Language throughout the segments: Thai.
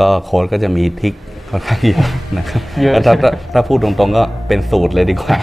ก็โค้ดก็จะมีทริกค่อนข้างเยอะนะครับเยอะ แล้วถ้าถ้าถ้าพูดตรงๆก็เป็นสูตรเลยดีกว่า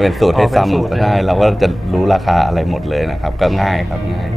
เป็นสูตรให้อ๋อเป็นสูตรซ้ำก็เลยได้ นะ เราก็จะรู้ราคาอะไรหมดเลยนะครับ ก็ง่ายครับง่าย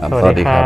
ครับสวัสดีครับ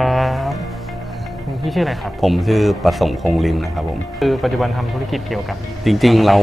คุณพี่ชื่ออะไรครับ ผมชื่อประสงค์คงริมนะครับผม คือปัจจุบันทำธุรกิจเกี่ยวกับ จริงๆเรา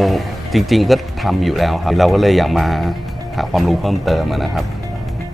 จริง ๆ ก็ทำอยู่แล้วครับ เราก็เลยอยากมาหาความรู้เพิ่มเติมอะนะครับ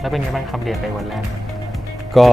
แล้วเป็นไงบ้างครับเรียนไปวันแรก ก็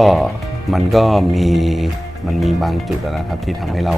มันก็มีมันมีบางจุดอะนะครับที่ทำให้เรา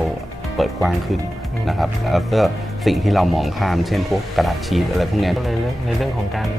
เปิดกว้างขึ้นอืมนะครับแล้วก็สิ่งที่เรามองข้ามเช่นพวกกระดาษชีตอะไรพวกเนี้ยก็เลยเรื่องในเรื่องของการ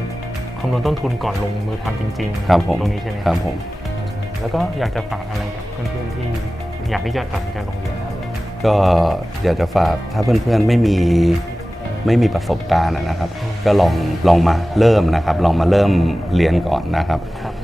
คำนวณต้นทุนก่อนลงมือทำจริงๆครับผมตรงนี้ใช่ไหมครับผมอืมแล้วก็อยากจะฝากอะไรกับเพื่อนๆที่อยากที่จะตัดสินใจลงเรียนครับก็อยากจะฝากถ้าเพื่อนๆไม่มีไม่มีประสบการณ์อะนะครับ ก็ลองลองมาเริ่มนะครับ ลองมาเริ่มเรียนก่อนนะครับครับ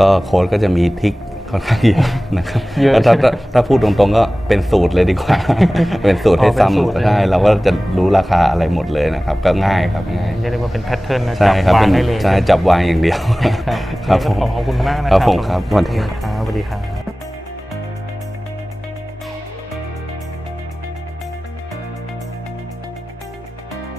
ก็โค้ดก็จะมีทริก ค่อนข้างเยอะนะครับเยอะแล้วถ้าถ้าถ้าพูดตรงๆก็เป็นสูตรเลยดีกว่า เป็นสูตรให้อ๋อเป็นสูตร ซ้ำก็เลยได้นะเราก็จะรู้ราคาอะไรหมดเลยนะครับ ก็ง่ายครับง่าย เรียกได้ว่าเป็นแพทเทิร์นนะใช่ครับจัวาเป็งนได้เลยใช่จับวางอย่างเดียว ครับครับขอผมขอบคุณมากนะคครัรับบผมครับสวัสดีครับสวัสดีครับ